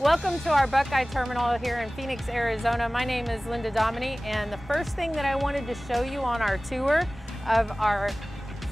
Welcome to our Buckeye Terminal here in Phoenix, Arizona. My name is Linda Dominy and the first thing that I wanted to show you on our tour of our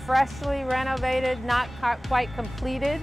freshly renovated, not quite completed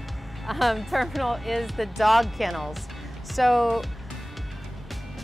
um, terminal is the dog kennels. So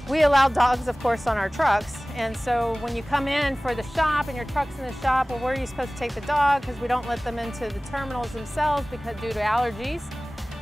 we allow dogs, of course, on our trucks. And so when you come in for the shop and your truck's in the shop, well, where are you supposed to take the dog? Because we don't let them into the terminals themselves because due to allergies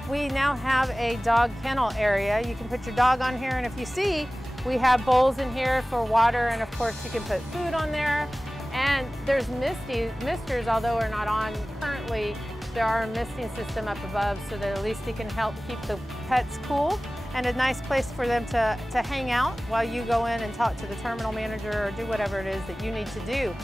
we now have a dog kennel area. You can put your dog on here and if you see, we have bowls in here for water and of course you can put food on there. And there's misty, misters, although we're not on currently, there are a misting system up above so that at least it can help keep the pets cool and a nice place for them to, to hang out while you go in and talk to the terminal manager or do whatever it is that you need to do.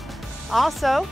Also,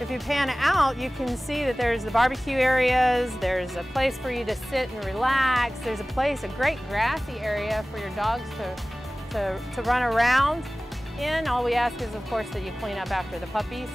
if you pan out, you can see that there's the barbecue areas, there's a place for you to sit and relax, there's a place, a great grassy area for your dogs to, to, to run around in. All we ask is, of course, that you clean up after the puppies.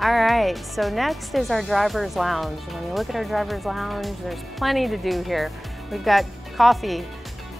All right, so next is our driver's lounge. When you look at our driver's lounge, there's plenty to do here. We've got coffee,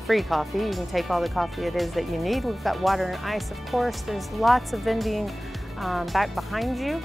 free coffee. You can take all the coffee it is that you need. We've got water and ice, of course. There's lots of vending um, back behind you.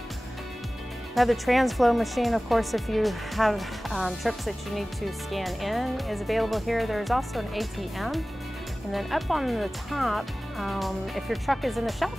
Now the TransFlo machine, of course, if you have um, trips that you need to scan in, is available here. There's also an ATM. And then up on the top, um, if your truck is in the shop,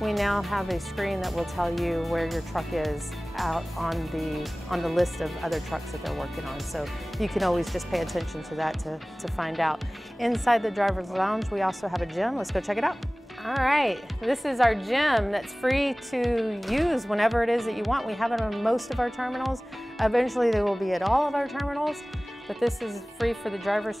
we now have a screen that will tell you where your truck is out on the on the list of other trucks that they're working on. So you can always just pay attention to that to, to find out. Inside the driver's lounge, we also have a gym. Let's go check it out. All right, this is our gym that's free to use whenever it is that you want. We have it on most of our terminals. Eventually they will be at all of our terminals, but this is free for the drivers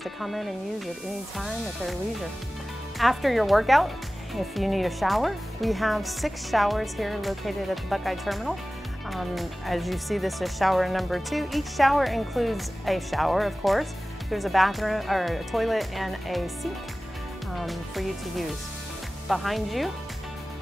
to come in and use at any time at their leisure. After your workout, if you need a shower, we have six showers here located at the Buckeye Terminal. Um, as you see, this is shower number two. Each shower includes a shower, of course. There's a bathroom or a toilet and a sink um, for you to use behind you.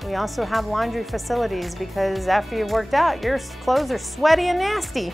We also have laundry facilities because after you've worked out, your clothes are sweaty and nasty,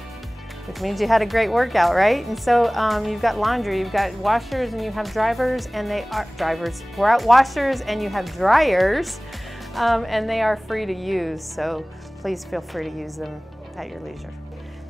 which means you had a great workout, right? And so um, you've got laundry, you've got washers and you have drivers and they are drivers. We're at washers and you have dryers um, and they are free to use. So please feel free to use them at your leisure.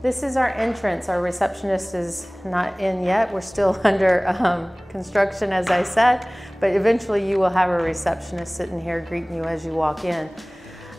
This is our entrance. Our receptionist is not in yet. We're still under um, construction, as I said, but eventually you will have a receptionist sitting here greeting you as you walk in.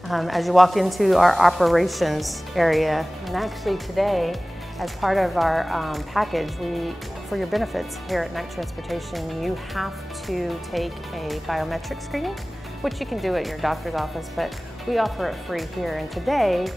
Um, as you walk into our operations area. And actually today, as part of our um, package, we, for your benefits here at Knight Transportation, you have to take a biometric screening, which you can do at your doctor's office, but we offer it free here. And today,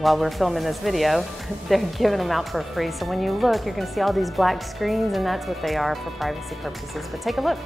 while we're filming this video, they're giving them out for free. So when you look, you're gonna see all these black screens and that's what they are for privacy purposes, but take a look.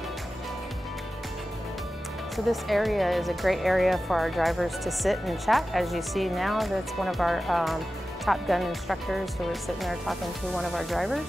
So this area is a great area for our drivers to sit and chat. As you see now, that's one of our um, Top Gun instructors who is sitting there talking to one of our drivers.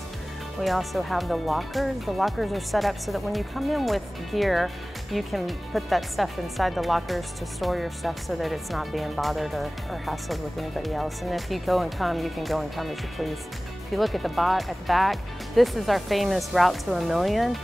We also have the lockers. The lockers are set up so that when you come in with gear, you can put that stuff inside the lockers to store your stuff so that it's not being bothered or, or hassled with anybody else. And if you go and come, you can go and come as you please. If you look at the, bot, at the back, this is our famous Route to a Million,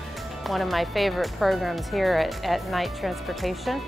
one of my favorite programs here at, at Knight Transportation.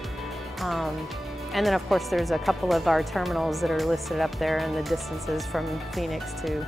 Um, and then of course there's a couple of our terminals that are listed up there and the distances from Phoenix to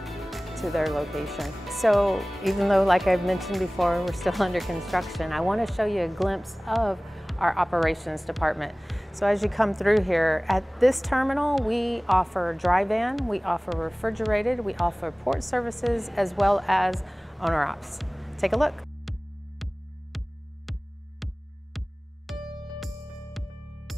to their location. So even though, like I've mentioned before, we're still under construction, I want to show you a glimpse of our operations department. So as you come through here, at this terminal, we offer dry van, we offer refrigerated, we offer port services, as well as owner ops. Take a look.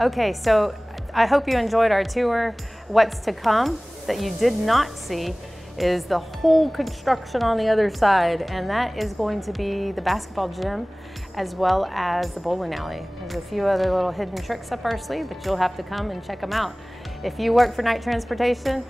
Okay, so I hope you enjoyed our tour. What's to come that you did not see is the whole construction on the other side, and that is going to be the basketball gym as well as the bowling alley. There's a few other little hidden tricks up our sleeve, but you'll have to come and check them out. If you work for Knight Transportation,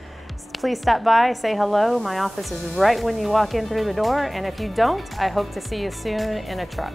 please stop by, say hello. My office is right when you walk in through the door, and if you don't, I hope to see you soon in a truck.